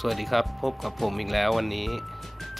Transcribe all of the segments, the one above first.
สวัสดีครับ พบกับผมอีกแล้ววันนี้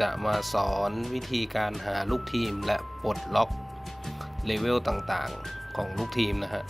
จะมาสอนวิธีการหาลูกทีมและปลดล็อกเลเวลต่างๆของลูกทีมนะฮะ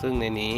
ซึ่งในนี้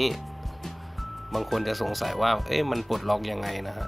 บางคนจะสงสัยว่า เอ๊ะมันปลดล็อกยังไงนะฮะ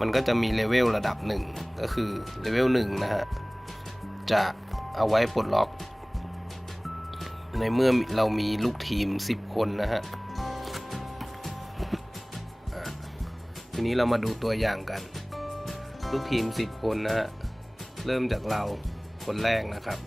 มันก็จะมีเลเวลระดับหนึ่งก็คือเลเวลหนึ่งนะฮะ จะเอาไว้ปลดล็อก ในเมื่อเรามีลูกทีม 10 คนนะฮะ ทีนี้เรามาดูตัวอย่างกัน ลูกทีม 10 คนนะฮะเริ่มจากเราคนแรกนะครับ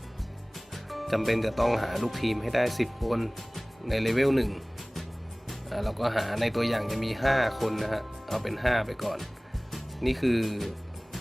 จำเป็นจะต้องหาลูกทีมให้ได้ 10 คนในเลเวล1อ่าเราก็หาในตัวอย่างจะมี 5 คนนะฮะ เอาเป็น 5 ไปก่อน นี่คือ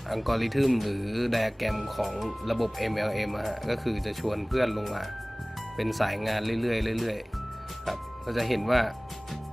อัลกอริทึมหรือไดอะแกรมของระบบ MLM อะฮะ ก็คือจะชวนเพื่อนลงมา เป็นสายงานเรื่อยๆเรื่อยๆครับ เราจะเห็นว่า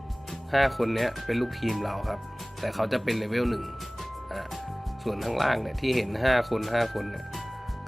5 คนนี้เป็นลูกทีมเราครับ แต่เขาจะเป็นเลเวลหนึ่งอ่าส่วนข้างล่างเนี่ยที่เห็น 5 คน 5 คนเนี่ย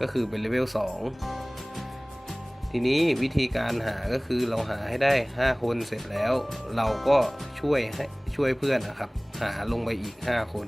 ก็คือเป็นเลเวล2ทีนี้วิธีการหาก็คือเราหาให้ได้ 5 คนเสร็จแล้ว เราก็ช่วยให้ช่วยเพื่อนนะครับ หาลงไปอีก 5 คน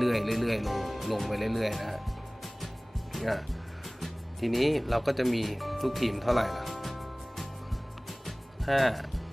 เรื่อยๆเรื่อยๆลงลงไปเรื่อยๆนะฮะทีนี้เราก็จะมีลูกทีมเท่าไหร่ล่ะห้า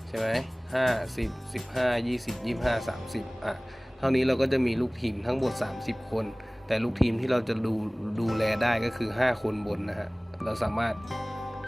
ใช่ไหม ห้าสิบสิบห้ายี่สิบยี่ห้าสามสิบอะเท่านี้เราก็จะมีลูกทีมทั้งหมด 30 คน แต่ลูกทีมที่เราจะดูดูแลได้ก็คือ 5 คนบนนะฮะเราสามารถ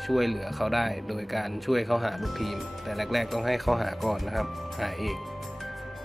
ช่วยเหลือเขาได้ โดยการช่วยเขาหาลูกทีม แต่แรก ๆ ต้องให้เขาหาก่อนนะครับ หาเอง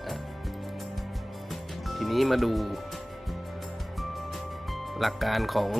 อะทีนี้มาดูหลักการของ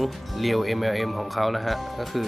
Real MLM ของเขานะฮะ ก็คือ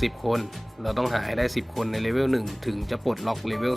10 คน เราต้องหาให้ได้ 10 คนในเลเวล1ถึงจะปลดล็อกเลเวล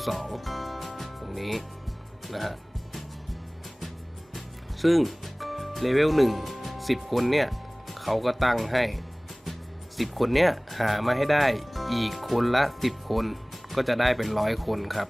2ตรงนี้นะฮะซึ่งเลเวล1 10 คนเนี่ยเขาก็ตั้งให้ 10 คนเนี่ยหามาให้ได้อีกคนละ 10 คนก็จะได้เป็นร้อยคนครับ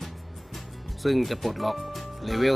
ซึ่งจะปลดล็อกเลเวล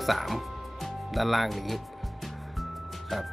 3ด้านล่างนี้ครับ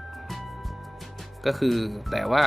ก็คือแต่ว่า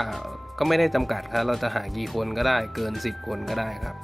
ก็ไม่ได้จำกัดครับ เราจะหากี่คนก็ได้เกิน 10 คนก็ได้ครับ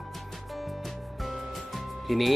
ทีนี้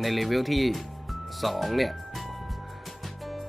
ในเลเวลที่ 2 เนี่ย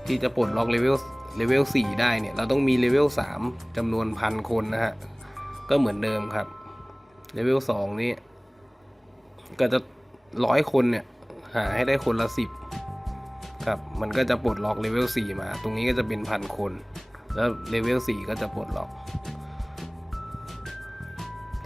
ที่จะปลดล็อกเลเวลเลเวล4ได้เนี่ย เราต้องมีเลเวล3จำนวนพันคนนะฮะ ก็เหมือนเดิมครับเลเวล2นี้ ก็จะร้อยคนเนี่ย หาให้ได้คนละ 10 ครับ มันก็จะปลดล็อกเลเวล4มา ตรงนี้ก็จะเป็นพันคน แล้วเลเวล4ก็จะปลดล็อก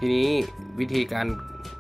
ทีนี้วิธีการ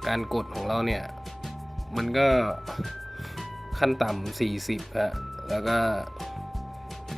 การกดของเราเนี่ย มันก็ขั้นต่ำ40ฮะแล้วก็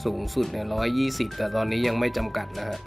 สูงสุดเนี่ย120 แต่ตอนนี้ยังไม่จำกัดนะฮะ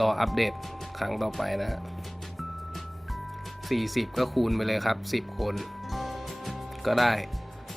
รออัปเดตครั้งต่อไปนะฮะ40 ก็คูณไปเลยครับ 10 คน ก็ได้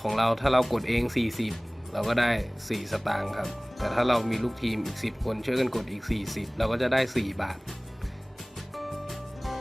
ของเราถ้าเรากดเอง 40 เราก็ได้ 4 สตางค์ครับ แต่ถ้าเรามีลูกทีมอีก 10 คนช่วยกันกดอีก 40 เราก็จะได้ 4 บาท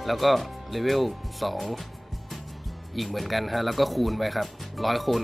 แล้วก็เลเวล2 อีกเหมือนกันฮะ แล้วก็คูณไปครับ 100 คน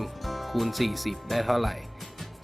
คูณ 40 ได้เท่าไหร่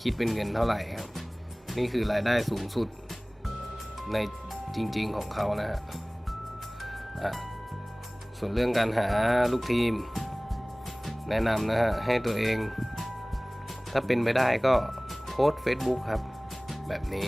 คิดเป็นเงินเท่าไหร่ครับ นี่คือรายได้สูงสุดในจริง ๆ ของเขานะฮะส่วนเรื่องการหาลูกทีม แนะนำนะฮะ ให้ตัวเอง ถ้าเป็นไปได้ก็โพสต์ Facebook ครับ แบบนี้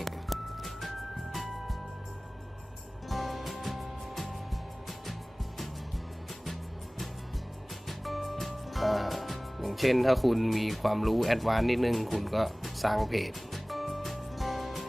เช่นถ้าคุณมีความรู้แอดวานซ์นิดนึง คุณก็สร้างเพจ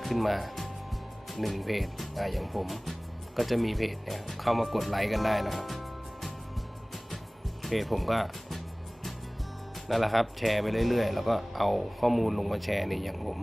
ขึ้นมา 1 เพจอ่าอย่างผมก็จะมีเพจเนี่ยเข้ามากดไลค์กันได้นะครับ เพจผมก็นั่นแหละครับ แชร์ไปเรื่อยๆ แล้วก็เอาข้อมูลลงมาแชร์นี่อย่างผม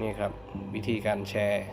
นี่ครับ วิธีการแชร์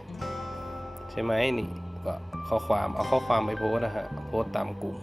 ใช่ไหมนี่ก็ข้อความเอาข้อความไปโพสนะฮะโพสตามกลุ่ม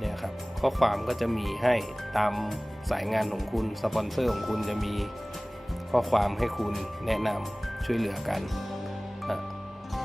เนี่ยครับข้อความก็จะมีให้ตามสายงานของคุณสปอนเซอร์ของคุณจะมีข้อความให้คุณแนะนำช่วยเหลือกัน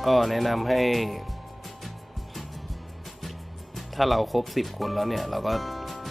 ก็แนะนำให้ ถ้าเราครบ 10 คนแล้วเนี่ยเราก็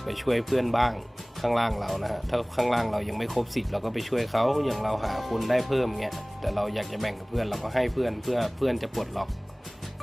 ไปช่วยเพื่อนบ้างข้างล่างเรานะฮะถ้าข้างล่างเรายังไม่ครบ 10 เราก็ไปช่วยเขาอย่างเราหาคนได้เพิ่มเงี้ยแต่เราอยากจะแบ่งกับเพื่อนเราก็ให้เพื่อนเพื่อเพื่อนจะปลดล็อก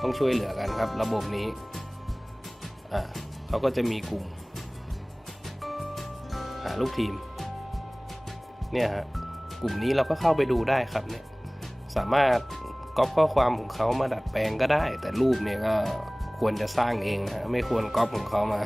ต้องช่วยเหลือกันครับ ระบบนี้อ่า เขาก็จะมีกลุ่ม หาลูกทีม เนี่ยฮะ กลุ่มนี้เราก็เข้าไปดูได้ครับเนี่ย สามารถก๊อปข้อความของเขามาดัดแปลงก็ได้ แต่รูปเนี่ยก็ควรจะสร้างเองนะฮะไม่ควรก๊อปของเขามา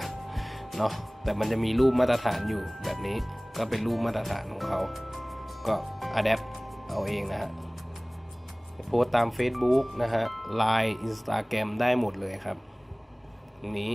เนาะแต่มันจะมีรูปมาตรฐานอยู่แบบนี้ก็เป็นรูปมาตรฐานของเขา ก็อัดแอปเอาเองนะฮะโพสตตาม Facebook นะฮะ Line Instagram ได้หมดเลยครับ ตรงนี้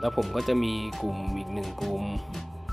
แล้วผมก็จะมีกลุ่มอีกหนึ่งกลุ่ม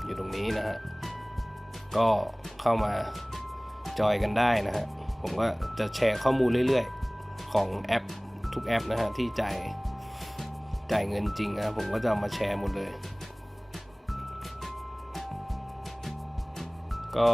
อยู่ตรงนี้นะฮะ ก็เข้ามาจอยกันได้นะฮะ ผมก็จะแชร์ข้อมูลเรื่อยๆ ของแอปทุกแอปนะฮะ ที่จ่ายจ่ายเงินจริงนะผมก็จะามาแชร์หมดเลย ก็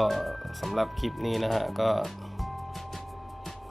สำหรับคลิปนี้นะฮะ ก็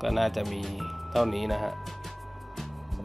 ก็น่าจะมีเท่านี้นะฮะ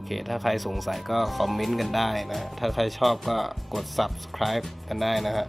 เค ถ้าใครสงสัยก็คอมเมนต์กันได้นะฮะถ้าใครชอบก็กด subscribe กันได้นะฮะ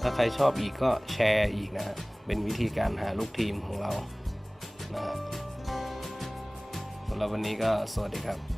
ถ้าใครชอบอีกก็แชร์อีกนะฮะ เป็นวิธีการหาลูกทีมของเรานะฮะสำหรับวันนี้ก็สวัสดีครับ